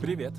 Привет.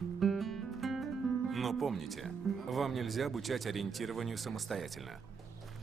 Но помните, вам нельзя обучать ориентированию самостоятельно.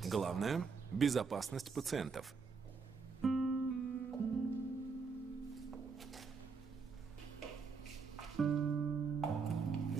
Главное – безопасность пациентов.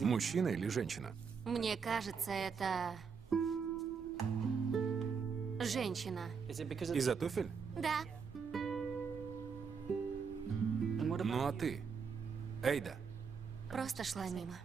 Мужчина или женщина? Мне кажется, это... Женщина. Из-за туфель? Да. Ну а ты? Эйда, Просто шла мимо.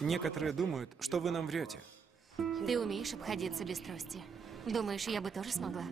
некоторые думают, что вы нам врете. Ты умеешь обходиться без трости. Думаешь, я бы тоже смогла?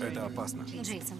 Это опасно. Джейсон,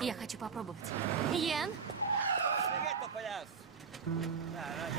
я хочу попробовать. Йен!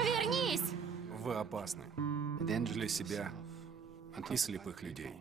Вернись! Вы опасны. Для себя и слепых людей.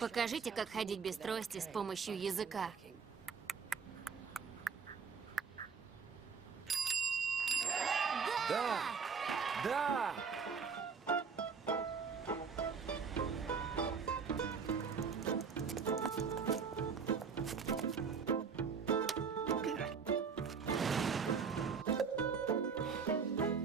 Покажите, как ходить без трости с помощью языка. Да! Да!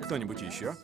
Кто-нибудь еще?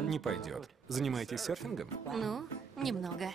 Не пойдет. Занимаетесь серфингом? Ну, немного.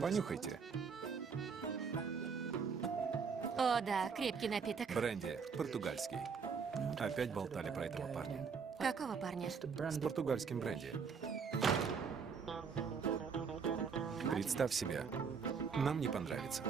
Понюхайте. О, да, крепкий напиток. Бренди, португальский. Опять болтали про этого парня. Какого парня? С португальским бренди. Представь себе, нам не понравится.